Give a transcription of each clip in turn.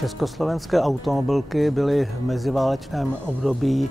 Československé automobilky byly v meziválečném období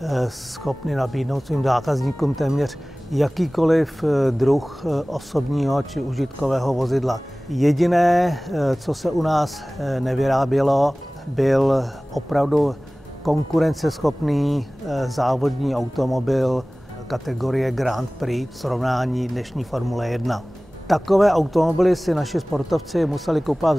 eh, schopny nabídnout svým zákazníkům téměř jakýkoliv eh, druh eh, osobního či užitkového vozidla. Jediné, co se u nás nevyrábělo, byl opravdu konkurenceschopný závodní automobil kategorie Grand Prix v srovnání dnešní Formule 1. Takové automobily si naši sportovci museli koupit v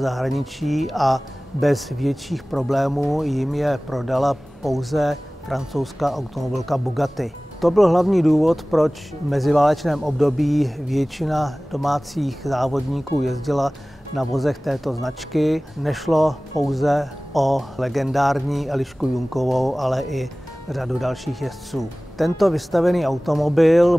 zahraničí a bez větších problémů jim je prodala pouze francouzská automobilka Bugatti. To byl hlavní důvod, proč v meziválečném období většina domácích závodníků jezdila na vozech této značky. Nešlo pouze o legendární Elišku Junkovou, ale i řadu dalších jezdců. Tento vystavený automobil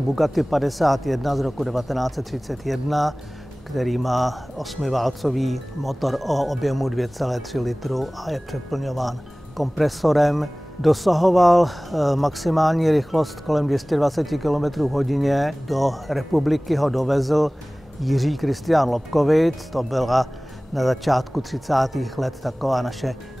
Bugatti 51 z roku 1931 který má osmiválcový motor o objemu 2,3 litru a je přeplňován kompresorem. Dosahoval eh, maximální rychlost kolem 220 km hodině. Do republiky ho dovezl Jiří Kristián Lobkovic, to byla na začátku 30. let taková naše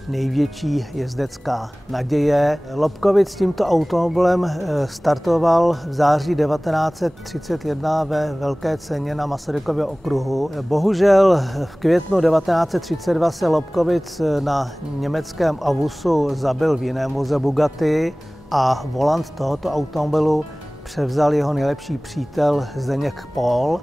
největší jezdecká naděje. Lobkovic s tímto automobilem eh, startoval v září 1931 ve velké ceně na Masarykově okruhu. Bohužel v květnu 1932 se Lobkovic na německém Avusu zabil v jiném voze Bugatti a volant tohoto automobilu převzal jeho nejlepší přítel Zdeněk Pol,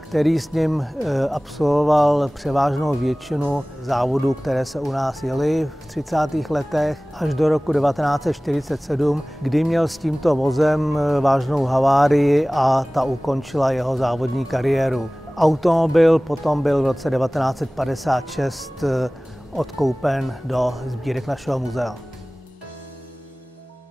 který s ním eh, absolvoval převážnou většinu závodů, které se u nás jeli v 30. letech až do roku 1947, kdy měl s tímto vozem eh, vážnou havárii a ta ukončila jeho závodní kariéru. Automobil potom byl v roce 1956 eh, odkoupen do sbírek našeho muzea.